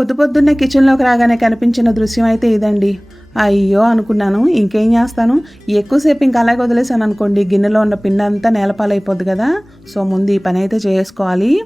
పొద్దు పొద్దున్నే కిచెన్లోకి రాగానే కనిపించిన దృశ్యం అయితే ఇదండి. అయ్యో అనుకున్నాను ఇంకేం చేస్తాను? ఎక్కువసేపు ఇంకా అలాగే వదిలేసాను అనుకోండి గిన్నెలో ఉన్న పిండి అంతా నేలపాలైపోద్ది కదా. సో ముందు ఈ పని అయితే చేసుకోవాలి.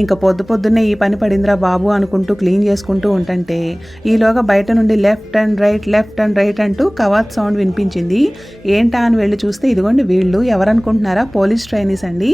ఇంకా పొద్దు పొద్దున్నే ఈ పని పడిందిరా బాబు అనుకుంటూ క్లీన్ చేసుకుంటూ ఉంటుంటే ఈలోగా బయట నుండి left and right left and right అంటూ కవాత్ సౌండ్ వినిపించింది. ఏంటా అని వెళ్ళి చూస్తే ఇదిగోండి వీళ్ళు ఎవరనుకుంటున్నారా? పోలీస్ ట్రైనీస్ అండి.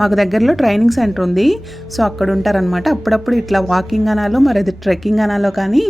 మాకు దగ్గరలో ట్రైనింగ్ సెంటర్ ఉంది. సో అక్కడ ఉంటారనమాట అప్పుడప్పుడు ఇట్లా వాకింగ్ అనాలో మరి అది ట్రెక్కింగ్ అనాలో కానీ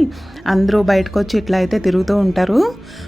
అందరూ బయటకు వచ్చి ఇట్లా అయితే తిరుగుతూ ఉంటారు.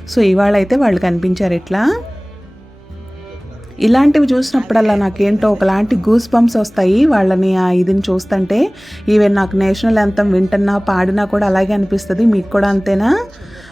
సో ఇవాళ అయితే వాళ్ళు కనిపించారు ఇట్లా. ఇలాంటివి చూసినప్పుడల్లా నాకేంటో ఒకలాంటి గూస్ బంప్స్ వస్తాయి. వాళ్ళని ఆ ఇదిని చూస్తుంటే ఈవెన్ నాకు నేషనల్ అంతం వింటున్నా పాడినా కూడా అలాగే అనిపిస్తుంది. మీకు కూడా అంతేనా?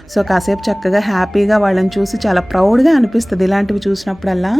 సో కాసేపు చక్కగా హ్యాపీగా వాళ్ళని చూసి చాలా ప్రౌడ్గా అనిపిస్తుంది ఇలాంటివి చూసినప్పుడల్లా.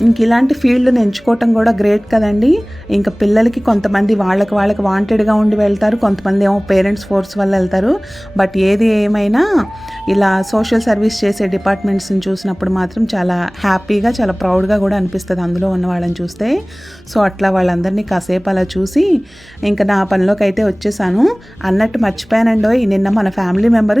ఇంక ఇలాంటి ఫీల్డ్ని ఎంచుకోవటం కూడా గ్రేట్ కదండి. ఇంకా పిల్లలకి కొంతమంది వాళ్ళకి వాళ్ళకి వాంటెడ్గా ఉండి వెళ్తారు కొంతమంది ఏమో పేరెంట్స్ ఫోర్స్ వల్ల వెళ్తారు. బట్ ఏది ఏమైనా ఇలా సోషల్ సర్వీస్ చేసే డిపార్ట్మెంట్స్ని చూసినప్పుడు మాత్రం చాలా హ్యాపీగా చాలా ప్రౌడ్గా కూడా అనిపిస్తుంది అందులో ఉన్న వాళ్ళని చూస్తే. సో అట్లా వాళ్ళందరినీ కాసేపు అలా చూసి ఇంకా నా పనిలోకి అయితే వచ్చేసాను. అన్నట్టు మర్చిపోయానండో నిన్న మన ఫ్యామిలీ మెంబరు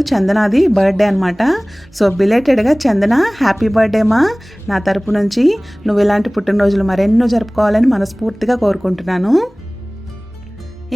చందనాది బర్త్డే అనమాట సో బిలేటెడ్గా చందన హ్యాపీ బర్త్డేమా నా తరపు నుంచి. నువ్వు ఇలాంటి పుట్టినరోజులు మరెన్నో జరుపుకోవాలని మనస్ఫూర్తిగా కోరుకుంటున్నాను.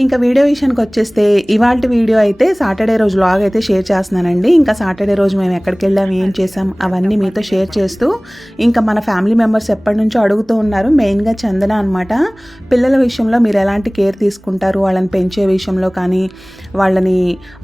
ఇంకా వీడియో విషయానికి వచ్చేస్తే ఇవాళ వీడియో అయితే సాటర్డే రోజు లాగ్ అయితే షేర్ చేస్తున్నానండి. ఇంకా సాటర్డే రోజు మేము ఎక్కడికి వెళ్ళాం ఏం చేసాం అవన్నీ మీతో షేర్ చేస్తూ ఇంకా మన ఫ్యామిలీ మెంబర్స్ ఎప్పటి నుంచో అడుగుతూ ఉన్నారు. మెయిన్గా చందన అనమాట పిల్లల విషయంలో మీరు ఎలాంటి కేర్ తీసుకుంటారు? వాళ్ళని పెంచే విషయంలో కానీ వాళ్ళని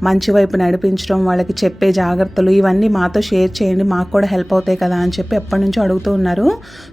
మంచి వైపు నడిపించడం వాళ్ళకి చెప్పే జాగ్రత్తలు ఇవన్నీ మాతో షేర్ చేయండి. మాకు కూడా హెల్ప్ అవుతాయి కదా అని చెప్పి ఎప్పటి నుంచో అడుగుతూ ఉన్నారు.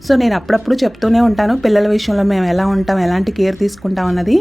సో నేను అప్పుడప్పుడు చెప్తూనే ఉంటాను పిల్లల విషయంలో మేము ఎలా ఉంటాం ఎలాంటి కేర్ తీసుకుంటాం అన్నది.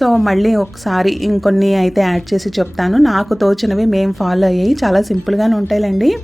సో మళ్ళీ ఒకసారి ఇంకొన్ని అయితే యాడ్ చేసి చెప్తాను. నాకు తోచినవి మేము ఫాలో అయ్యాయి చాలా సింపుల్గానే ఉంటాయిలేండి.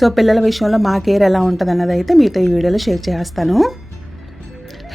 సో పిల్లల విషయంలో మా కేర్ ఎలా ఉంటుంది అన్నది అయితే మీతో ఈ వీడియోలో షేర్ చేస్తాను.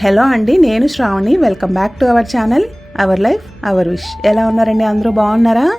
హలో అండి నేను Shravani. Welcome back to our channel our life our wish. ఎలా ఉన్నారండి? అందరూ బాగున్నారా?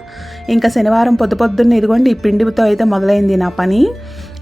ఇంకా శనివారం పొద్దు పొద్దున్న ఇదిగోండి ఈ పిండితో అయితే మొదలైంది నా పని.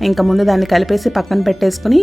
ఇంకా ముందు దాన్ని కలిపేసి పక్కన పెట్టేసుకుని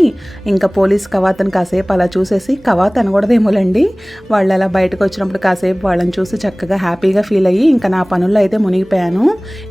ఇంకా పోలీస్ కవాతను కాసేపు అలా చూసేసి కవాత్ అనకూడదేమోలండి. వాళ్ళు అలా బయటకు వచ్చినప్పుడు కాసేపు వాళ్ళని చూసి చక్కగా హ్యాపీగా ఫీల్ అయ్యి ఇంకా నా పనుల్లో అయితే మునిగిపోయాను.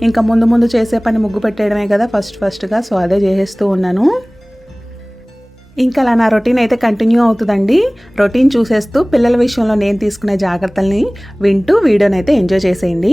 ఇంకా ముందు ముందు చేసే పని ముగ్గు పెట్టేయడమే కదా ఫస్ట్ ఫస్ట్గా సో అదే చేసేస్తూ ఉన్నాను. ఇంకా అలా నా రొటీన్ అయితే కంటిన్యూ అవుతుందండి. రొటీన్ చూసేస్తూ పిల్లల విషయంలో నేను తీసుకునే జాగ్రత్తల్ని వింటూ వీడియోని అయితే ఎంజాయ్ చేసేయండి.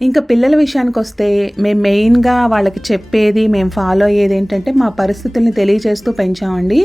ఇంకా పిల్లల విషయానికి వస్తే మేము మెయిన్గా వాళ్ళకి చెప్పేది మేము ఫాలో అయ్యేది ఏంటంటే మా పరిస్థితుల్ని తెలియచేస్తూ పెంచామండి.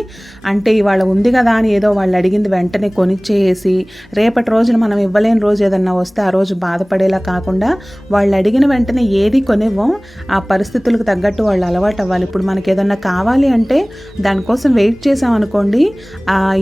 అంటే ఇవాళ ఉంది కదా అని ఏదో వాళ్ళు అడిగింది వెంటనే కొనిచ్చేసి రేపటి రోజున మనం ఇవ్వలేని రోజు ఏదన్నా వస్తే ఆ రోజు బాధపడేలా కాకుండా వాళ్ళు అడిగిన వెంటనే ఏది కొనివ్వం ఆ పరిస్థితులకు తగ్గట్టు వాళ్ళు అలవాటు అవ్వాలి. ఇప్పుడు మనకి ఏదన్నా కావాలి అంటే దానికోసం వెయిట్ చేసామనుకోండి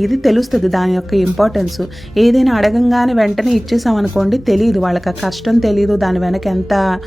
ఇది తెలుస్తుంది దాని యొక్క ఇంపార్టెన్స్ ఏదైనా అడగంగానే వెంటనే ఇచ్చేసామనుకోండి తెలియదు వాళ్ళకి ఆ కష్టం తెలియదు దాని వెనక ఎంత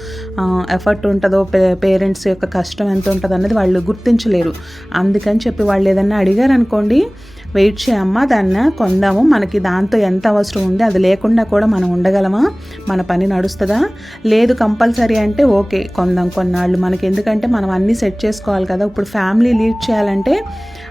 ఎఫర్ట్ ఉంటుందో పేరెంట్స్ యొక్క కష్టం ఎంత ఉంటుందో అనేది వాళ్ళు గుర్తించలేరు. అందుకని చెప్పి వాళ్ళు ఏదన్నా అడిగారు అనుకోండి వెయిట్ చేయమ్మా దాన్ని కొందాము మనకి దాంతో ఎంత అవసరం ఉంది అది లేకుండా కూడా మనం ఉండగలమా? మన పని నడుస్తుందా? లేదు కంపల్సరీ అంటే ఓకే కొందాం కొన్నాళ్ళు మనకి ఎందుకంటే మనం అన్నీ సెట్ చేసుకోవాలి కదా ఇప్పుడు ఫ్యామిలీ లీడ్ చేయాలంటే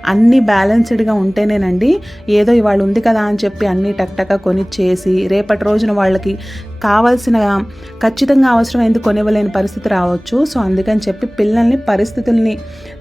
అన్నీ బ్యాలెన్స్డ్గా ఉంటేనేనండి ఏదో ఇవాళ ఉంది కదా అని చెప్పి అన్నీ టక్టక కొనిచ్చేసి రేపటి రోజున వాళ్ళకి కావాల్సిన ఖచ్చితంగా అవసరం ఎందుకు కొనివ్వలేని పరిస్థితి రావచ్చు. సో అందుకని చెప్పి పిల్లల్ని పరిస్థితుల్ని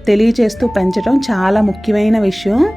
తెలియచేస్తూ పెంచడం చాలా ముఖ్యమైన విషయం.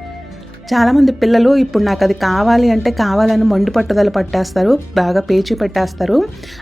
చాలామంది పిల్లలు ఇప్పుడు నాకు అది కావాలి అంటే కావాలని మొండి పట్టుదల పట్టేస్తారు బాగా పేచి పెట్టేస్తారు.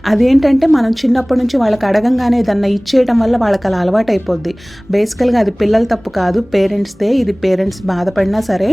అదేంటంటే మనం చిన్నప్పటి నుంచి వాళ్ళకి అడగంగానే ఏదన్నా ఇచ్చేయడం వల్ల వాళ్ళకి అలా అలవాటు అయిపోద్ది బేసికల్గా అది పిల్లల తప్పు కాదు పేరెంట్స్దే. ఇది పేరెంట్స్ బాధపడినా సరే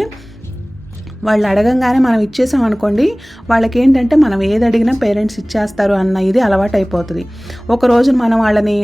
వాళ్ళు అడగంగానే మనం ఇచ్చేసాం అనుకోండి వాళ్ళకి ఏంటంటే మనం ఏది అడిగినా పేరెంట్స్ ఇచ్చేస్తారు అన్న ఇది అలవాటు అయిపోతుంది ఒక రోజు మనం వాళ్ళని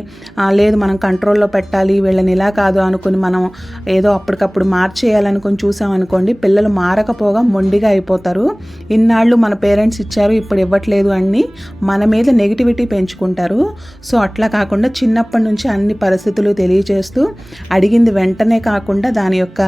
లేదు మనం కంట్రోల్లో పెట్టాలి వీళ్ళని ఇలా కాదు అనుకుని మనం ఏదో అప్పటికప్పుడు మార్చేయాలనుకుని చూసామనుకోండి పిల్లలు మారకపోగా మొండిగా అయిపోతారు. ఇన్నాళ్ళు మన పేరెంట్స్ ఇచ్చారు ఇప్పుడు ఇవ్వట్లేదు అని మన మీద నెగిటివిటీ పెంచుకుంటారు. సో అట్లా కాకుండా చిన్నప్పటి నుంచి అన్ని పరిస్థితులు తెలియజేస్తూ అడిగింది వెంటనే కాకుండా దాని యొక్క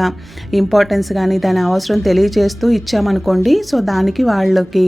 ఇంపార్టెన్స్ కానీ దాని అవసరం తెలియజేస్తూ వస్తువు ఇచ్చామనుకోండి సో దానికి వాళ్ళకి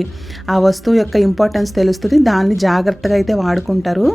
ఆ వస్తువు యొక్క ఇంపార్టెన్స్ తెలుస్తుంది. దాన్ని జాగ్రత్తగా అయితే వాడుకుంటారు.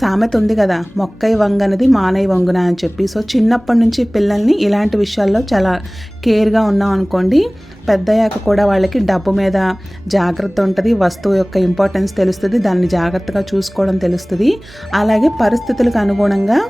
సామెత ఉంది కదా మొక్కై వంగనది మానై వంగున అని చెప్పి. సో చిన్నప్పటి నుంచి పిల్లల్ని ఇలాంటి విషయాల్లో చాలా కేర్గా ఉన్నాం అనుకోండి పెద్దయ్యాక కూడా వాళ్ళకి డబ్బు మీద జాగ్రత్త ఉంటుంది వస్తువు యొక్క ఇంపార్టెన్స్ తెలుస్తుంది దాన్ని జాగ్రత్తగా చూసుకోవడం తెలుస్తుంది. అలాగే పరిస్థితులకు అనుగుణంగా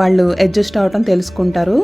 వాళ్ళు అడ్జస్ట్ అవడం తెలుసుకుంటారు.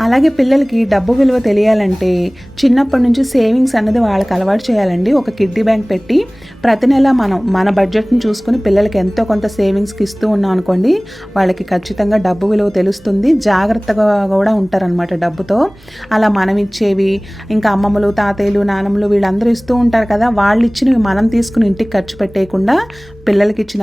అలాగే పిల్లలకి డబ్బు విలువ తెలియాలంటే చిన్నప్పటి నుంచి సేవింగ్స్ అన్నది వాళ్ళకి అలవాటు చేయాలండి. ఒక కిడ్డీ బ్యాంక్ పెట్టి ప్రతి నెల మనం మన బడ్జెట్ని చూసుకుని పిల్లలకి ఎంతో కొంత సేవింగ్స్కి ఇస్తూ ఉన్నాం అనుకోండి వాళ్ళకి ఖచ్చితంగా డబ్బు విలువ తెలుస్తుంది. జాగ్రత్తగా కూడా ఉంటారనమాట డబ్బుతో. అలా మనం ఇచ్చేవి ఇంకా అమ్మమ్మలు తాతయ్యలు నానమ్మలు వీళ్ళందరూ ఇస్తూ ఉంటారు కదా వాళ్ళు ఇచ్చినవి మనం తీసుకుని ఇంటికి ఖర్చు పెట్టేయకుండా పిల్లలకి ఇచ్చిన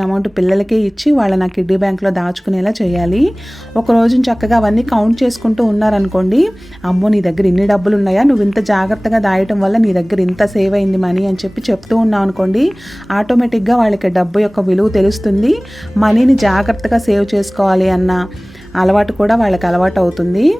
అమౌంట్ పిల్లలకే ఇచ్చి వాళ్ళని ఆ కిడ్డీ బ్యాంక్లో దాచుకునేలా చేయాలి. ఒక రోజు చక్కగా అవన్నీ కౌంట్ చేసుకుంటూ ఉన్నారనుకోండి అమ్మో నీ దగ్గర ఇన్ని డబ్బులు ఉన్నాయా? నువ్వు ఇంత జాగ్రత్తగా దాయటం వల్ల నీ దగ్గర ఇంత సేవ్ అయింది మనీ అని చెప్పి చెప్తూ ఉన్నావు అనుకోండి ఆటోమేటిక్గా వాళ్ళకి డబ్బు యొక్క విలువ తెలుస్తుంది. మనీని జాగ్రత్తగా సేవ్ చేసుకోవాలి అన్న అలవాటు కూడా వాళ్ళకి అలవాటు అవుతుంది.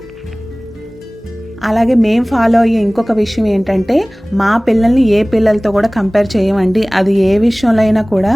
అలాగే మేము ఫాలో అయ్యే ఇంకొక విషయం ఏంటంటే మా పిల్లల్ని ఏ పిల్లలతో కూడా కంపేర్ చేయమండి. అది ఏ విషయంలో అయినా కూడా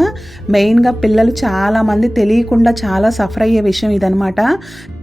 మెయిన్గా పిల్లలు చాలామంది తెలియకుండా చాలా సఫర్ అయ్యే విషయం ఇదనమాట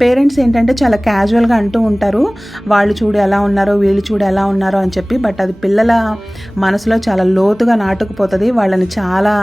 పేరెంట్స్ ఏంటంటే చాలా క్యాజువల్గా అంటూ ఉంటారు వాళ్ళు చూడు ఎలా ఉన్నారో వీళ్ళు చూడు ఎలా ఉన్నారో అని చెప్పి బట్ అది పిల్లల మనసులో చాలా లోతుగా నాటుకుపోతుంది. వాళ్ళని చాలా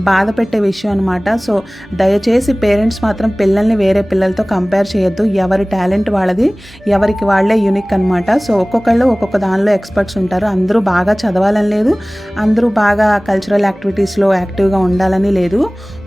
బాధ పెట్టే విషయం అనమాట సో దయచేసి పేరెంట్స్ మాత్రం పిల్లల్ని వేరే పిల్లలతో కంపేర్ చేయొద్దు. ఎవరి టాలెంట్ వాళ్ళది ఎవరికి వాళ్ళే యూనిక్ అనమాట అనమాట సో ఒక్కొక్కళ్ళు ఒక్కొక్క దానిలో ఎక్స్పర్ట్స్ ఉంటారు. అందరూ బాగా చదవాలని లేదు. అందరూ బాగా కల్చరల్ యాక్టివిటీస్లో యాక్టివ్గా ఉండాలని లేదు.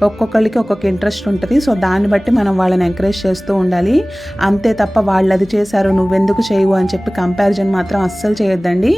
ఒక్కొక్కళ్ళకి ఒక్కొక్క ఇంట్రెస్ట్ ఉంటుంది. సో దాన్ని బట్టి మనం వాళ్ళని ఎంకరేజ్ చేస్తూ ఉండాలి. అంతే తప్ప వాళ్ళు అది చేశారు నువ్వెందుకు చేయవు అని చెప్పి కంపారిజన్ మాత్రం అస్సలు చేయొద్దండి.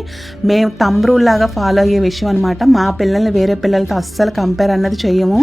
మేము తమ్రూల్ లాగా ఫాలో అయ్యే విషయం అనమాట మా పిల్లల్ని వేరే పిల్లలతో అస్సలు కంపేర్ అన్నది చేయము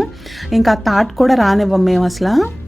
ఇంకా థాట్ కూడా రానివ్వం మేము అసలు.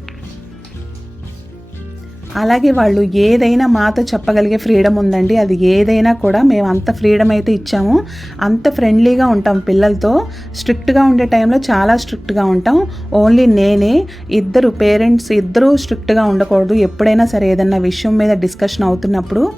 అలాగే వాళ్ళు ఏదైనా మాతో చెప్పగలిగే ఫ్రీడమ్ ఉందండి. అది ఏదైనా కూడా మేము అంత ఫ్రీడమ్ అయితే ఇచ్చాము. అంత ఫ్రెండ్లీగా ఉంటాం పిల్లలతో. స్ట్రిక్ట్గా ఉండే టైంలో చాలా స్ట్రిక్ట్గా ఉంటాం. ఓన్లీ నేనే ఇద్దరు పేరెంట్స్ ఇద్దరూ స్ట్రిక్ట్గా ఉండకూడదు. ఎప్పుడైనా సరే ఏదన్నా విషయం మీద డిస్కషన్ అవుతున్నప్పుడు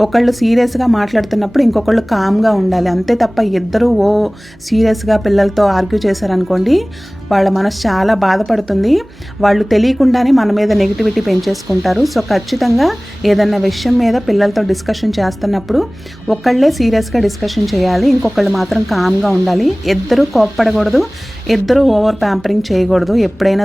ఒకళ్ళు సీరియస్గా మాట్లాడుతున్నప్పుడు ఇంకొకళ్ళు కామ్గా ఉండాలి. అంతే తప్ప ఇద్దరు ఓ సీరియస్గా పిల్లలతో ఆర్గ్యూ చేశారనుకోండి వాళ్ళ మనసు చాలా బాధపడుతుంది. వాళ్ళు తెలియకుండానే మన మీద నెగిటివిటీ పెంచేసుకుంటారు. సో ఖచ్చితంగా ఏదన్నా విషయం మీద పిల్లలతో డిస్కషన్ చేస్తున్నప్పుడు ఒకళ్ళే సీరియస్గా డిస్కషన్ చేయాలి ఇంకొకళ్ళు మాత్రం కామ్గా ఉండాలి. ఇద్దరు కోప్పడకూడదు ఇద్దరు ఓవర్ ప్యాంపరింగ్ చేయకూడదు. ఎప్పుడైనా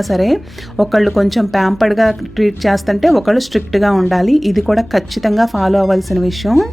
సరే ఒకళ్ళు కొంచెం ప్యాంపర్డ్గా ట్రీట్ చేస్తుంటే ఒకళ్ళు స్ట్రిక్ట్గా ఉండాలి. ఇది కూడా ఖచ్చితంగా ఫాలో అవ్వాల్సిన విషయం.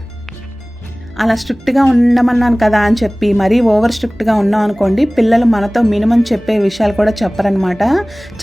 అలా స్ట్రిక్ట్గా ఉండమన్నాను కదా అని చెప్పి మరీ ఓవర్ స్ట్రిక్ట్గా ఉన్నాం అనుకోండి పిల్లలు మనతో మినిమం చెప్పే విషయాలు కూడా చెప్పరనమాట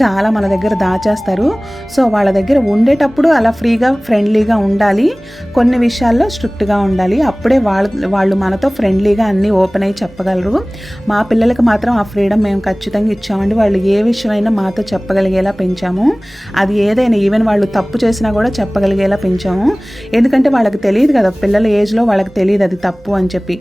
చాలా మన దగ్గర దాచేస్తారు. సో వాళ్ళ దగ్గర ఉండేటప్పుడు అలా ఫ్రీగా ఫ్రెండ్లీగా ఉండాలి. కొన్ని విషయాల్లో స్ట్రిక్ట్గా ఉండాలి. అప్పుడే వాళ్ళ వాళ్ళు మనతో ఫ్రెండ్లీగా అన్నీ ఓపెన్ అయ్యి చెప్పగలరు. మా పిల్లలకు మాత్రం ఆ ఫ్రీడమ్ మేము ఖచ్చితంగా ఇచ్చామండి. వాళ్ళు ఏ విషయమైనా మాతో చెప్పగలిగేలా పెంచాము. అది ఏదైనా ఈవెన్ వాళ్ళు తప్పు చేసినా కూడా చెప్పగలిగేలా పెంచాము. ఎందుకంటే వాళ్ళకి తెలియదు కదా పిల్లల ఏజ్లో వాళ్ళకి తెలియదు అది తప్పు అని చెప్పి.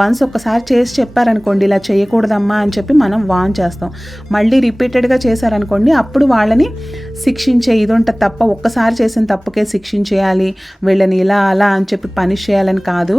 వన్స్ ఒక్కసారి చేసి చెప్పారనుకోండి ఇలా చేయకూడదమ్మా అని చెప్పి మనం వాన్ చేస్తాం. మళ్ళీ రిపీటెడ్గా చేశారనుకోండి అప్పుడు వాళ్ళని శిక్షించే ఇది ఉంటుంది తప్ప ఒక్కసారి చేసిన తప్పుకే శిక్షించేయాలి వీళ్ళని ఇలా అలా అని చెప్పి పనిష్ చేయాలని కాదు.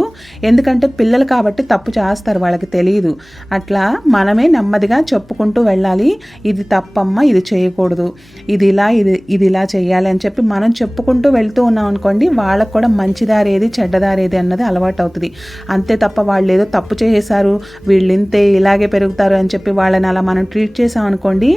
ఎందుకంటే పిల్లలు కాబట్టి తప్పు చేస్తారు వాళ్ళకి తెలియదు అట్లా మనమే నెమ్మదిగా చెప్పుకుంటూ వెళ్ళాలి ఇది తప్పమ్మ ఇది చేయకూడదు ఇది ఇలా ఇది ఇది ఇలా చేయాలి అని చెప్పి మనం చెప్పుకుంటూ వెళ్తూ ఉన్నాం అనుకోండి వాళ్ళకు కూడా మంచిదారేది చెడ్డదారేది అన్నది అలవాటు అవుతుంది అంతే తప్ప వాళ్ళు ఏదో తప్పు చేసేసారు వీళ్ళు ఇంతే ఇలాగే పెరుగుతారు అని చెప్పి వాళ్ళని అలా మనం ట్రీట్ చేసామనుకోండి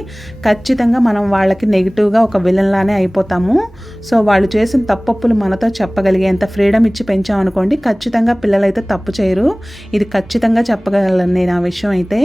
ఖచ్చితంగా మనం వాళ్ళకి నెగిటివ్గా ఒక విలన్లానే అయిపోతాము. సో వాళ్ళు చేసిన తప్పప్పులు మనతో చెప్పగలిగేంత ఫ్రీడమ్ ఇచ్చి పెంచామనుకోండి ఖచ్చితంగా పిల్లలైతే తప్పు చేయరు. ఇది ఖచ్చితంగా చెప్పగలను నేను ఆ విషయం అయితే.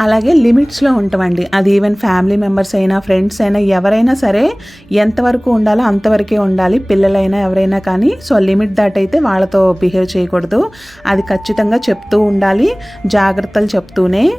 అలాగే లిమిట్స్లో ఉంటామండి. అది ఈవెన్ ఫ్యామిలీ మెంబర్స్ అయినా ఫ్రెండ్స్ అయినా ఎవరైనా సరే ఎంతవరకు ఉండాలో అంతవరకే ఉండాలి. పిల్లలైనా ఎవరైనా కానీ. సో లిమిట్ దాట్ అయితే వాళ్ళతో బిహేవ్ చేయకూడదు. అది ఖచ్చితంగా చెప్తూ ఉండాలి. జాగ్రత్తలు చెప్తూనే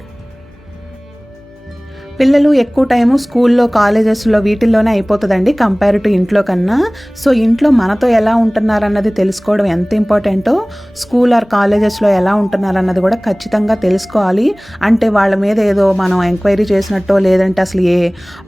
పిల్లలు ఎక్కువ టైము స్కూల్లో కాలేజెస్లో వీటిల్లోనే అయిపోతుందండి కంపేర్ టు ఇంట్లో కన్నా. సో ఇంట్లో మనతో ఎలా ఉంటున్నారన్నది తెలుసుకోవడం ఎంత ఇంపార్టెంటో స్కూల్ ఆర్ కాలేజెస్లో ఎలా ఉంటున్నారన్నది కూడా ఖచ్చితంగా తెలుసుకోవాలి. అంటే వాళ్ళ మీద ఏదో మనం ఎంక్వైరీ చేసినట్టో లేదంటే అసలు ఏ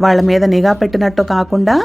వాళ్ళ మీద నిఘా పెట్టినట్టో కాకుండా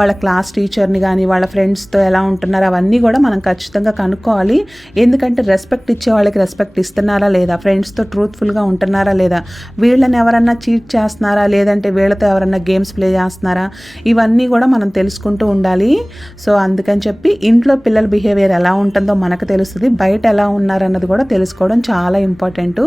వాళ్ళ క్లాస్ టీచర్ని కానీ వాళ్ళ ఫ్రెండ్స్తో ఎలా ఉంటున్నారు అవన్నీ కూడా మనం ఖచ్చితంగా కనుక్కోవాలి. ఎందుకంటే రెస్పెక్ట్ ఇచ్చే వాళ్ళకి రెస్పెక్ట్ ఇస్తున్నారా లేదా? ఫ్రెండ్స్తో ట్రూత్ఫుల్గా ఉంటున్నారా లేదా? వీళ్ళని ఎవరన్నా చీట్ చేస్తున్నారా? లేదంటే వీళ్ళతో ఎవరన్నా గేమ్స్ ప్లే చేస్తున్నారా? ఇవన్నీ కూడా మనం తెలుసుకుంటూ ఉండాలి. సో అందుకని చెప్పి ఇంట్లో పిల్లల బిహేవియర్ ఎలా ఉంటుందో మనకు తెలుస్తుంది. బయట ఎలా ఉన్నారన్నది కూడా తెలుసుకోవడం చాలా ఇంపార్టెంట్.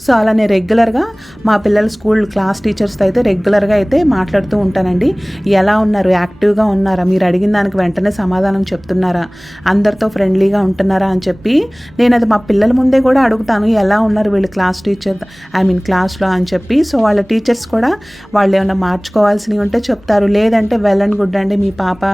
సో అలానే రెగ్యులర్గా మా పిల్లల స్కూల్ క్లాస్ టీచర్స్తో అయితే రెగ్యులర్గా అయితే మాట్లాడుతూ ఉంటానండి. ఎలా ఉన్నారు? యాక్టివ్గా ఉన్నారా? మీరు అడిగిన దానికి వెంటనే సమాధానం చెప్తున్నారా? అందరితో ఫ్రెండ్లీగా ఉంటున్నారా అని చెప్పి నేను అది మా పిల్లల ముందే కూడా అడుగుతాను. ఎలా ఉన్నారు వీళ్ళు క్లాస్ టీచర్ ఐ మీన్ క్లాస్లో అని చెప్పి. సో వాళ్ళ టీచర్స్ కూడా వాళ్ళు ఏమైనా మార్చుకోవాల్సినవి ఉంటే చెప్తారు. లేదంటే వెల్ అండ్ గుడ్ అండి మీ పాప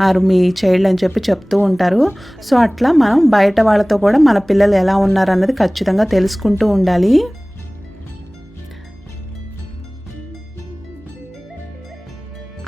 ఆరు మీ చైల్డ్ అని చెప్పి చెప్తూ ఉంటారు. సో అట్లా మనం బయట వాళ్ళతో కూడా మన పిల్లలు ఎలా ఉన్నారు అన్నది ఖచ్చితంగా తెలుసుకుంటూ ఉండాలి.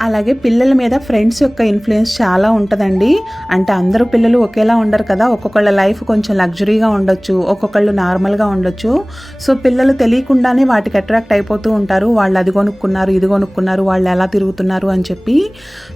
అలాగే పిల్లల మీద ఫ్రెండ్స్ యొక్క ఇన్ఫ్లుయెన్స్ చాలా ఉంటుందండి. అంటే అందరూ పిల్లలు ఒకేలా ఉండరు కదా. ఒక్కొక్కళ్ళ లైఫ్ కొంచెం లగ్జరీగా ఉండొచ్చు. ఒక్కొక్కళ్ళు నార్మల్గా ఉండొచ్చు. సో పిల్లలు తెలియకుండానే వాటికి అట్రాక్ట్ అయిపోతూ ఉంటారు. వాళ్ళు అది కొనుక్కున్నారు ఇది కొనుక్కున్నారు వాళ్ళు ఎలా తిరుగుతున్నారు అని చెప్పి.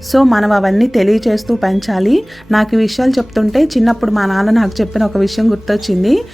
సో మనం అవన్నీ తెలియచేస్తూ పెంచాలి. నాకు ఈ విషయాలు చెప్తుంటే చిన్నప్పుడు మా నాన్న నాకు చెప్పిన ఒక విషయం గుర్తొచ్చింది.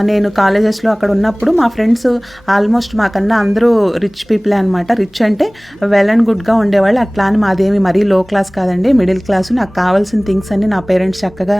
నేను కాలేజెస్లో అక్కడ ఉన్నప్పుడు మా ఫ్రెండ్స్ ఆల్మోస్ట్ మాకన్నా అందరూ రిచ్ పీపులే అనమాట రిచ్ అంటే వెల్ అండ్ గుడ్గా ఉండేవాళ్ళు. అట్లా అని మాదేమి మరీ లో క్లాస్ కాదండి. మిడిల్ క్లాస్ నాకు కావాల్సిన థింగ్స్ అన్ని నా పేరెంట్స్ చక్కగా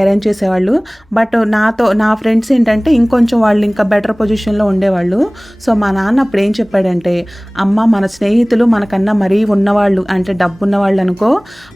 అరేంజ్ చేసేవాళ్ళు. బట్ నాతో నా ఫ్రెండ్స్ ఏంటంటే ఇంకొంచెం వాళ్ళు ఇంకా బెటర్ పొజిషన్లో ఉండేవాళ్ళు. సో మా నాన్న అప్పుడు ఏం చెప్పాడంటే అమ్మ మన స్నేహితులు మనకన్నా మరీ ఉన్నవాళ్ళు అంటే డబ్బు ఉన్నవాళ్ళు అనుకో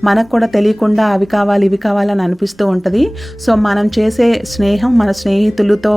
మనకు కూడా తెలియకుండా అవి కావాలి ఇవి కావాలని అనిపిస్తూ ఉంటుంది. సో మనం చేసే స్నేహం మన స్నేహితులతో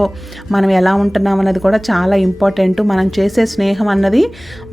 మనం ఎలా ఉంటున్నాం అన్నది కూడా చాలా ఇంపార్టెంట్ మనం చేసే స్నేహం అన్నది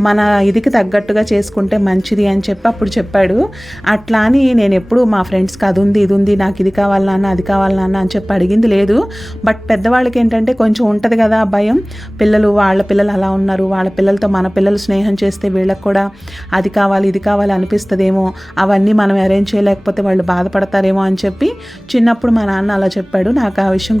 మన ఇదికి తగ్గట్టుగా చేసుకుంటే మంచిది అని చెప్పి అప్పుడు చెప్పాడు. అట్లా అని నేను ఎప్పుడు మా ఫ్రెండ్స్కి అది ఉంది ఇది ఉంది నాకు ఇది కావాలి నాన్న అది కావాలి నాన్న అని చెప్పి అడిగింది లేదు. బట్ పెద్దవాళ్ళకి ఏంటంటే కొంచెం ఉంటుంది కదా భయం. పిల్లలు వాళ్ళ పిల్లలు అలా ఉన్నారు. వాళ్ళ పిల్లలతో మన పిల్లలు స్నేహం చేస్తే వీళ్ళకి కూడా అది కావాలి ఇది కావాలి అనిపిస్తుందేమో. అవన్నీ మనం అరేంజ్ చేయలేకపోతే వాళ్ళు బాధపడతారేమో అని చెప్పి చిన్నప్పుడు మా నాన్న అలా చెప్పాడు. నాకు ఆ విషయం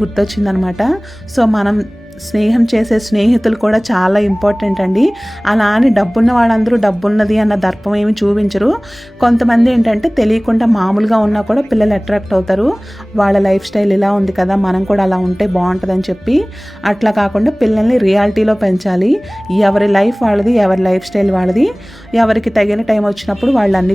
గుర్తొచ్చిందనమాట. సో మనం స్నేహం చేసే స్నేహితులు కూడా చాలా ఇంపార్టెంట్ అండి. అలా అని డబ్బున్న వాళ్ళందరూ డబ్బున్నది అన్న దర్పం ఏమి చూపించరు. కొంతమంది ఏంటంటే తెలియకుండా మామూలుగా ఉన్నా కూడా పిల్లలు అట్రాక్ట్ అవుతారు. వాళ్ళ లైఫ్ స్టైల్ ఇలా ఉంది కదా మనం కూడా అలా ఉంటే బాగుంటుందని చెప్పి. అట్లా కాకుండా పిల్లల్ని రియాలిటీలో పెంచాలి. ఎవరి లైఫ్ వాళ్ళది ఎవరి లైఫ్ స్టైల్ వాళ్ళది. ఎవరికి తగిన టైం వచ్చినప్పుడు వాళ్ళు అన్నీ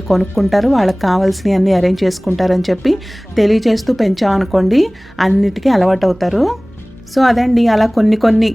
కొనుక్కుంటారు వాళ్ళకి కావాల్సినవి అన్నీ అరేంజ్ చేసుకుంటారని చెప్పి తెలియచేస్తూ పెంచామనుకోండి అన్నిటికీ అలవాటు అవుతారు సో అదండి అలా కొన్ని కొన్ని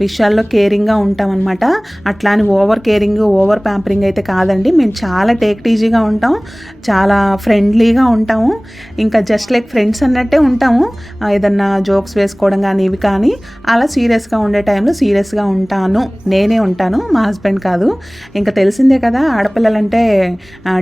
విషయాల్లో కేరింగ్గా ఉంటామన్నమాట. అట్లా అని ఓవర్ కేరింగ్ ఓవర్ ప్యాంపరింగ్ అయితే కాదండి. మేము చాలా టేక్ ఈజీగా ఉంటాం చాలా ఫ్రెండ్లీగా ఉంటాము. ఇంకా జస్ట్ లైక్ ఫ్రెండ్స్ అన్నట్టే ఉంటాము. ఏదన్నా జోక్స్ వేసుకోవడం కానీ ఇవి కానీ. అలా సీరియస్గా ఉండే టైంలో సీరియస్గా ఉంటాను. నేనే ఉంటాను మా హస్బెండ్ కాదు. ఇంకా తెలిసిందే కదా ఆడపిల్లలంటే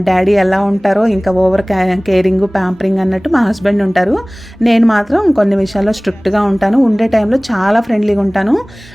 డాడీ ఎలా ఉంటారో ఇంకా ఓవర్ కేరింగ్ ప్యాంపరింగ్ అన్నట్టు మా హస్బెండ్ ఉంటారు. నేను మాత్రం కొన్ని విషయాల్లో స్ట్రిక్ట్గా ఉంటాను. ఉండే టైంలో చాలా ఫ్రెండ్లీగా ఉంటాను.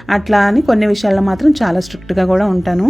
అట్లా అని కొన్ని విషయాల్లో మాత్రం చాలా స్ట్రిక్ట్గా కూడా ఉంటాను.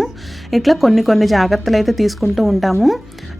ఇట్లా కొన్ని కొన్ని జాగ్రత్తలు అయితే తీసుకుంటూ ఉంటాము.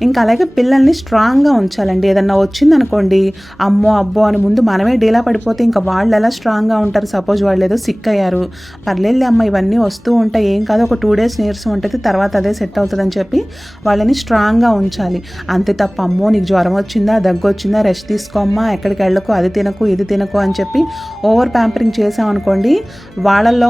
ఇంకా అలాగే పిల్లల్ని స్ట్రాంగ్గా ఉంచాలండి. ఏదన్నా వచ్చిందనుకోండి అమ్మో అబ్బో అని ముందు మనమే డీలా పడిపోతే ఇంకా వాళ్ళు ఎలా స్ట్రాంగ్గా ఉంటారు? సపోజ్ వాళ్ళు ఏదో సిక్ అయ్యారు. పర్లేదు అమ్మ ఇవన్నీ వస్తూ ఉంటాయి. ఏం కాదు ఒక టూ డేస్ నీరసం ఉంటుంది తర్వాత అదే సెట్ అవుతుందని చెప్పి వాళ్ళని స్ట్రాంగ్గా ఉంచాలి. అంతే తప్ప అమ్మో నీకు జ్వరం వచ్చిందా దగ్గు వచ్చిందా రెస్ట్ తీసుకోమ్మా ఎక్కడికి వెళ్ళకు అది తినకు ఇది తినకు అని చెప్పి ఓవర్ ప్యాంపరింగ్ చేసామనుకోండి వాళ్ళల్లో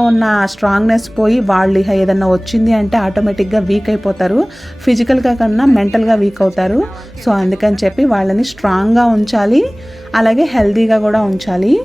ఉన్న స్ట్రాంగ్నెస్ పోయి వాళ్ళు ఇహ ఏదన్నా వచ్చింది అంటే ఆటోమేటిక్గా వీక్ అయిపోతారు. ఫిజికల్గా కన్నా మెంటల్గా వీక్ అవుతారు. సో అందుకని చెప్పి వాళ్ళని స్ట్రాంగ్గా ఉంచాలి. అలాగే హెల్తీగా కూడా ఉంచాలి.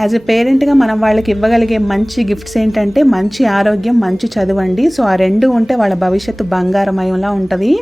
యాజ్ ఎ పేరెంట్గా మనం వాళ్ళకి ఇవ్వగలిగే మంచి గిఫ్ట్స్ ఏంటంటే మంచి ఆరోగ్యం మంచి చదువండి సో ఆ రెండు ఉంటే వాళ్ళ భవిష్యత్తు బంగారమయంలా ఉంటుంది.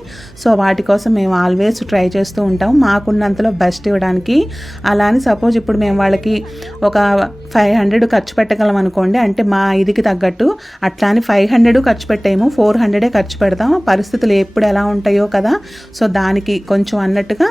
సో వాటి కోసం మేము ఆల్వేస్ ట్రై చేస్తూ ఉంటాం. మాకున్నంతలో బెస్ట్ ఇవ్వడానికి. అలా అని సపోజ్ ఇప్పుడు మేము వాళ్ళకి ఒక ఫైవ్ హండ్రెడ్ ఖర్చు పెట్టగలం అనుకోండి. అంటే మా ఇదికి తగ్గట్టు అట్లా అని ఫైవ్ హండ్రెడ్ ఖర్చు పెట్టేము ఫోర్ హండ్రెడే ఖర్చు పెడతాం. పరిస్థితులు ఎప్పుడు ఎలా ఉంటాయో కదా. సో దానికి కొంచెం అన్నట్టుగా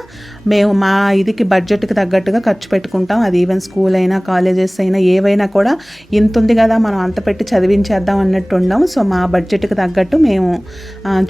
మేము మా ఇదికి బడ్జెట్కి తగ్గట్టుగా ఖర్చు పెట్టుకుంటాం. అది ఈవెన్ స్కూల్ అయినా కాలేజ్ కాలేజెస్ అయినా ఏవైనా కూడా ఇంత ఉంది కదా మనం అంత పెట్టి చదివించేద్దాం అన్నట్టు ఉండం. సో మా బడ్జెట్కి తగ్గట్టు మేము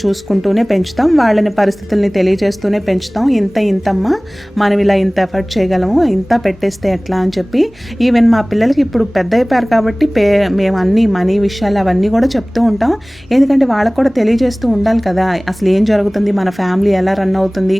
చూసుకుంటూనే పెంచుతాం. వాళ్ళని పరిస్థితుల్ని తెలియజేస్తూనే పెంచుతాం. ఇంత ఇంతమ్మా మనం ఇలా ఇంత ఎఫర్ట్ చేయగలము ఇంత పెట్టేస్తే ఎట్లా అని చెప్పి. ఈవెన్ మా పిల్లలకి ఇప్పుడు పెద్ద అయిపోయారు కాబట్టి పే మేము అన్ని మనీ విషయాలు అవన్నీ కూడా చెప్తూ ఉంటాం. ఎందుకంటే వాళ్ళకు కూడా తెలియజేస్తూ ఉండాలి కదా అసలు ఏం జరుగుతుంది మన ఫ్యామిలీ ఎలా రన్ అవుతుంది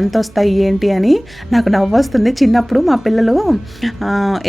ఎంత వస్తాయి ఏంటి అని. నాకు నవ్వు వస్తుంది చిన్నప్పుడు మా పిల్లలు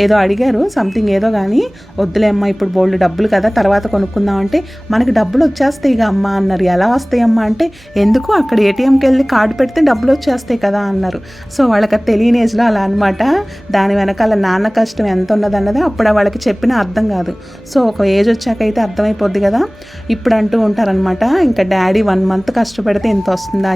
ఏదో అడిగారు సంథింగ్ ఏదో కానీ వద్దులే అమ్మా ఇప్పుడు బోల్డ్ డబ్బులు కదా తర్వాత కొనుక్కుందాం అంటే మనకి డబ్బులు వచ్చేస్తాయి ఇక అమ్మ అన్నారు. ఎలా వస్తాయి అమ్మా? అంటే ఎందుకు? అక్కడ ఏటీఎంకి వెళ్ళి కార్డు పెడితే డబ్బులు వచ్చేస్తాయి కదా అన్నారు. సో వాళ్ళకి తెలియని ఏజ్లో అలా అనమాట దాని వెనకాల నాన్న కష్టం ఎంత ఉన్నదన్నది అప్పుడు వాళ్ళకి చెప్పినా అర్థం కాదు. సో ఒక ఏజ్ వచ్చాక అయితే అర్థమైపోద్ది కదా. ఇప్పుడు అంటూ ఉంటారనమాట ఇంకా డాడీ వన్ మంత్ కష్టపడితే ఇంత వస్తుందా?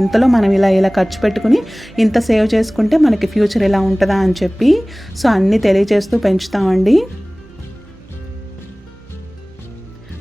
ఇంతలో మనం ఇలా ఇలా ఖర్చు పెట్టుకుని ఇంత సేవ్ చేసుకుంటే మనకి ఫ్యూచర్ ఇలా ఉంటుందా? అని చెప్పి సో అన్నీ తెలియజేస్తూ పెంచుతామండి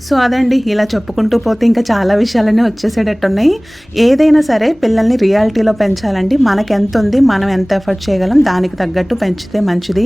సో అదండి. ఇలా చెప్పుకుంటూ పోతే ఇంకా చాలా విషయాలన్నీ వచ్చేసేటట్టున్నాయి. ఏదైనా సరే పిల్లల్ని రియాలిటీలో పెంచాలండి. మనకు ఎంత ఉంది మనం ఎంత ఎఫర్ట్ చేయగలం దానికి తగ్గట్టు పెంచితే మంచిది.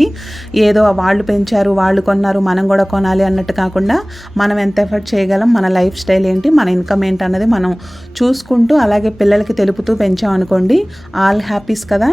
ఏదో వాళ్ళు పెంచారు వాళ్ళు కొన్నారు మనం కూడా కొనాలి అన్నట్టు కాకుండా మనం ఎంత ఎఫర్ట్ చేయగలం మన లైఫ్ స్టైల్ ఏంటి మన ఇన్కమ్ ఏంటి అన్నది మనం చూసుకుంటూ అలాగే పిల్లలకి తెలుపుతూ పెంచామనుకోండి ఆల్ హ్యాపీస్ కదా.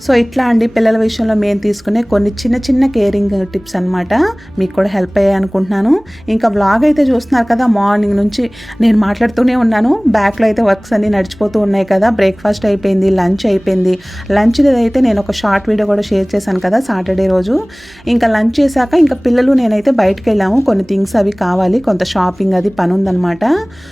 సో ఇట్లా అండి పిల్లల విషయంలో మేము తీసుకునే కొన్ని చిన్న చిన్న కేరింగ్ టిప్స్ అనమాట మీకు కూడా హెల్ప్ అయ్యాయి అనుకుంటున్నాను. ఇంకా బ్లాగ్ అయితే చూస్తున్నారు కదా మార్నింగ్ నుంచి నేను మాట్లాడుతూనే ఉన్నాను. బ్యాక్లో అయితే వర్క్స్ అన్నీ నడిచిపోతూ ఉన్నాయి కదా. బ్రేక్ఫాస్ట్ అయిపోయింది లంచ్ అయిపోయింది. లంచ్ అయితే నేను ఒక షార్ట్ వీడియో కూడా షేర్ చేశాను కదా సాటర్డే రోజు. ఇంకా లంచ్ చేశాక ఇంకా పిల్లలు నేనైతే బయటకు వెళ్ళాము. కొన్ని థింగ్స్ అవి కావాలి కొంత షాపింగ్ అది పని ఉందన్నమాట.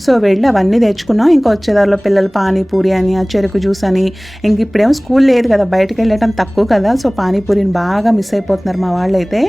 సో వెళ్ళి అవన్నీ తెచ్చుకున్నాం. ఇంకా వచ్చేదారిలో పిల్లలు పానీపూరి అని ఆ చెరుకు జ్యూస్ అని. ఇంక ఇప్పుడేమో స్కూల్ లేదు కదా బయటకు వెళ్ళటం తక్కువ కదా. సో పానీపూరిని బాగా మిస్ అయిపోతున్నారు మా వాళ్ళైతే.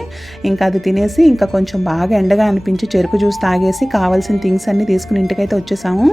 ఇంకా అది తినేసి ఇంకా కొంచెం బాగా ఎండగా అనిపించి చెరుకు జ్యూస్ తాగేసి కావాల్సిన థింగ్స్ అన్నీ తీసుకుని ఇంటికైతే వచ్చేసాము.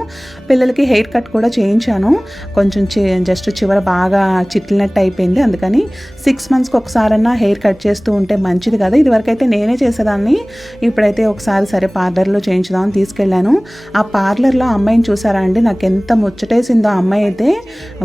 పిల్లలకి హెయిర్ కట్ కూడా చేయించాను. కొంచెం జస్ట్ చివర బాగా చిట్లినట్టు అయిపోయింది. అందుకని సిక్స్ మంత్స్కి ఒకసారన్నా హెయిర్ కట్ చేస్తూ ఉంటే మంచిది కదా. ఇదివరకైతే నేనే చేసేదాన్ని. ఇప్పుడైతే ఒకసారి సరే పార్లర్లో చేయించుదామని తీసుకెళ్ళాను. ఆ పార్లర్లో అమ్మాయిని చూసారా అండి? నాకు ఎంత ముచ్చటేసిందో అమ్మాయి అయితే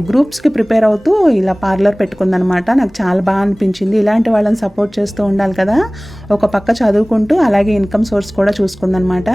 గ్రూప్స్కి ప్రిపేర్ అవుతూ ఇలా పార్లర్ పెట్టుకుందనమాట. నాకు చాలా బాగా అనిపించింది. ఇలాంటి వాళ్ళని సపోర్ట్ చేస్తూ ఉండాలి కదా. ఒక పక్క చదువుకుంటూ అలాగే ఇన్కమ్ సోర్స్ కూడా చూసుకుందనమాట.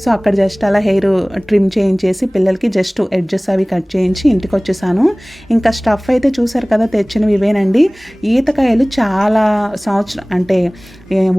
సో అక్కడ జస్ట్ అలా హెయిర్ ట్రిమ్ చేయించేసి పిల్లలకి జస్ట్ ఎడ్జెస్ అవి కట్ చేయించి ఇంటికి వచ్చేసాను ఇంకా స్టఫ్ అయితే చూసారు కదా తెచ్చినవి ఇవేనండి. ఈతకాయలు చాలా సంవత్సరం అంటే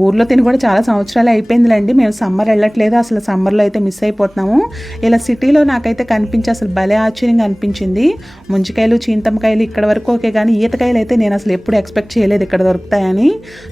ఊర్లో తిని కూడా చాలా సంవత్సరాలు అయిపోయిందిలేండి. మేము సమ్మర్ వెళ్ళట్లేదు అసలు సమ్మర్లో అయితే మిస్ అయిపోతున్నాము. ఇలా సిటీలో నాకైతే కనిపించి అసలు భలే ఆశ్చర్యంగా అనిపించింది. ముంజికాయలు చింతమకాయలు ఇక్కడ వరకు ఓకే కానీ ఈతకాయలు అయితే నేను అసలు ఎప్పుడు ఎక్స్పెక్ట్ చేయలేదు ఇక్కడ దొరుకుతాయని.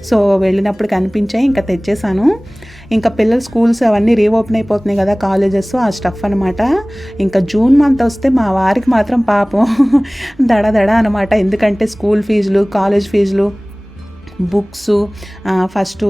సో వెళ్ళినప్పుడు కనిపించాయి ఇంకా తెచ్చేసాను ఇంకా పిల్లల స్కూల్స్ అవన్నీ రీఓపెన్ అయిపోతున్నాయి కదా కాలేజెస్ ఆ స్టఫ్ అనమాట ఇంకా జూన్ మంత్ వస్తే మా వారికి మాత్రం పాపం దడ దడ అనమాట ఎందుకంటే స్కూల్ ఫీజులు కాలేజ్ ఫీజులు బుక్స్ ఫస్ట్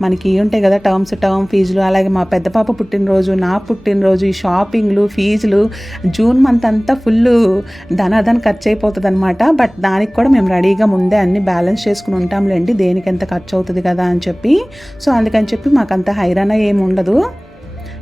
మనకి ఉంటాయి కదా టర్మ్స్ టర్మ్ ఫీజులు అలాగే మా పెద్ద పాప పుట్టినరోజు నా పుట్టినరోజు ఈ షాపింగ్లు ఫీజులు జూన్ మంత్ అంతా ఫుల్ ధనాధన ఖర్చు అయిపోతుంది అనమాట బట్ దానికి కూడా మేము రెడీగా ముందే అన్ని బ్యాలెన్స్ చేసుకుని ఉంటాంలేండి దేనికి ఎంత ఖర్చు అవుతుంది కదా అని చెప్పి. సో అందుకని చెప్పి మాకంత హైరాణ ఏమి ఉండదు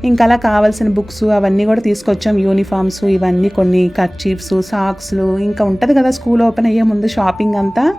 ఇంకా అలా కావాల్సిన బుక్స్ అవన్నీ కూడా తీసుకొచ్చాం. యూనిఫామ్స్ ఇవన్నీ కొన్ని కర్చీఫ్స్ సాక్స్లు ఇంకా ఉంటుంది కదా స్కూల్ ఓపెన్ అయ్యే ముందు షాపింగ్ అంతా.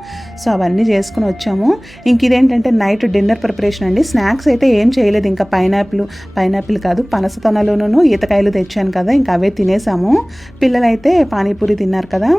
సో అవన్నీ చేసుకుని వచ్చాము. ఇంక ఇదేంటంటే నైట్ డిన్నర్ ప్రిపరేషన్ అండి. స్నాక్స్ అయితే ఏం చేయలేదు. ఇంకా పైనాపిల్ పైనాపిల్ కాదు పనస తనలోనూ ఈతకాయలు తెచ్చాను కదా ఇంకా అవే తినేసాము. పిల్లలైతే పానీపూరి తిన్నారు కదా.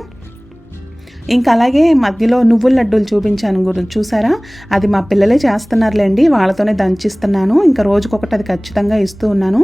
ఇంకా అలాగే మధ్యలో నువ్వుల లడ్డూలు చూపించాను గురు చూసారా? అది మా పిల్లలే చేస్తున్నారులేండి వాళ్ళతోనే దంచిస్తున్నాను ఇంకా రోజుకొకటి అది ఖచ్చితంగా ఇస్తూ ఉన్నాను.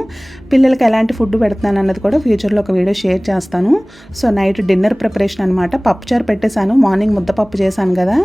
పిల్లలకి ఎలాంటి ఫుడ్ పెడుతున్నాను అన్నది కూడా ఫ్యూచర్లో ఒక వీడియో షేర్ చేస్తాను. సో నైట్ డిన్నర్ ప్రిపరేషన్ అనమాట పప్పుచారు పెట్టేశాను మార్నింగ్ ముద్దపప్పు చేశాను కదా.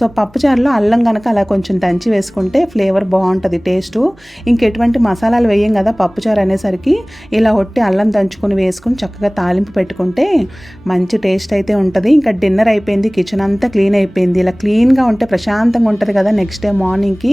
సో పప్పుచారులో అల్లం కనుక అలా కొంచెం దంచి వేసుకుంటే ఫ్లేవర్ బాగుంటుంది టేస్ట్. ఇంకెటువంటి మసాలాలు వేయం కదా పప్పుచారు అనేసరికి ఇలా ఒట్టి అల్లం దంచుకొని వేసుకుని చక్కగా తాలింపు పెట్టుకుంటే మంచి టేస్ట్ అయితే ఉంటుంది. ఇంకా డిన్నర్ అయిపోయి అయిపోయింది కిచెన్ అంతా క్లీన్ అయిపోయింది. ఇలా క్లీన్గా ఉంటే ప్రశాంతంగా ఉంటుంది కదా నెక్స్ట్ డే మార్నింగ్కి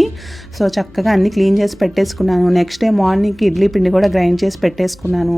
సో చక్కగా అన్ని క్లీన్ చేసి పెట్టేసుకున్నాను. నెక్స్ట్ డే మార్నింగ్కి ఇడ్లీ పిండి కూడా గ్రైండ్ చేసి పెట్టేసుకున్నాను.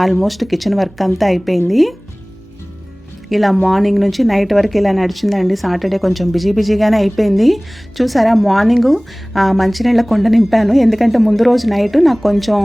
ఆల్మోస్ట్ కిచెన్ వర్క్ అంతా అయిపోయింది. ఇలా మార్నింగ్ నుంచి నైట్ వరకు ఇలా నడిచిందండి. సాటర్డే కొంచెం బిజీ బిజీగానే అయిపోయింది. చూసారా మార్నింగ్ మంచినీళ్ళ కొండ నింపాను. ఎందుకంటే ముందు రోజు నైట్ నాకు కొంచెం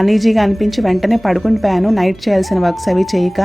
అనీజీగా అనిపించి వెంటనే పడుకుండిపోయాను. నైట్ చేయాల్సిన వర్క్స్ అవి చేయక.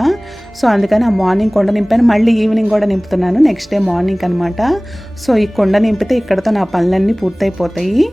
సో అందుకని ఆ మార్నింగ్ కొండ నింపాను. మళ్ళీ ఈవినింగ్ కూడా నింపుతున్నాను. నెక్స్ట్ డే మార్నింగ్ అనమాట సో ఈ కొండ నింపితే ఇక్కడతో నా పనులన్నీ పూర్తయిపోతాయి.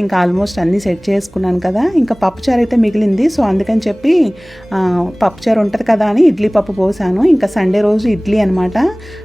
ఇంకా ఆల్మోస్ట్ అన్నీ సెట్ చేసుకున్నాను కదా. ఇంకా పప్పుచారు అయితే మిగిలింది. సో అందుకని చెప్పి పప్పుచారు ఉంటుంది కదా అని ఇడ్లీ పప్పు పోసాను. ఇంకా సండే రోజు రోజు ఇడ్లీ అనమాట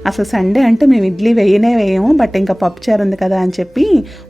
అసలు సండే అంటే మేము ఇడ్లీ వేయనే వేయము బట్ ఇంకా పప్పుచారు ఉంది కదా అని చెప్పి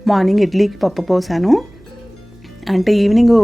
మార్నింగ్ ఇడ్లీకి పప్పు పోసాను. అంటే ఈవినింగ్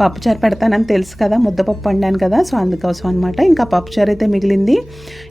పప్పుచారు పెడతానని తెలుసు కదా ముద్దపప్పు వండాను కదా సో అందుకోసం అనమాట ఇంకా పప్పుచారు అయితే మిగిలింది.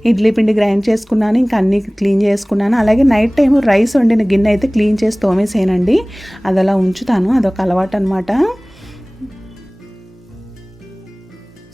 ఇడ్లీ పిండి గ్రైండ్ చేసుకున్నాను ఇంకా అన్నీ క్లీన్ చేసుకున్నాను. అలాగే నైట్ టైం రైస్ వండిన గిన్నె అయితే క్లీన్ చేసి తోమేసేనండి. అది అలా ఉంచుతాను అదొక అలవాటు అనమాట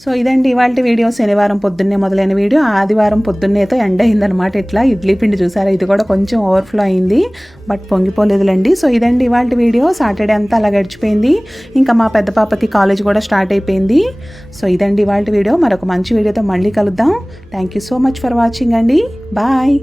సో ఇదండి ఇవాళ వీడియో శనివారం పొద్దున్నే మొదలైన వీడియో. ఆదివారం పొద్దున్నేతో ఎండ అయిందనమాట ఇట్లా. ఇడ్లీ పిండి చూసారా? ఇది కూడా కొంచెం ఓవర్ఫ్లో అయింది. బట్ పొంగిపోలేదులేండి. సో ఇదండి ఇవాళ వీడియో. సాటర్డే అంతా అలా గడిచిపోయింది. ఇంకా మా పెద్ద పాపకి కాలేజ్ కూడా స్టార్ట్ అయిపోయింది. సో ఇదండి ఇవాళ వీడియో. మరొక మంచి వీడియోతో మళ్ళీ కలుద్దాం. Thank you so much for watching అండి. బాయ్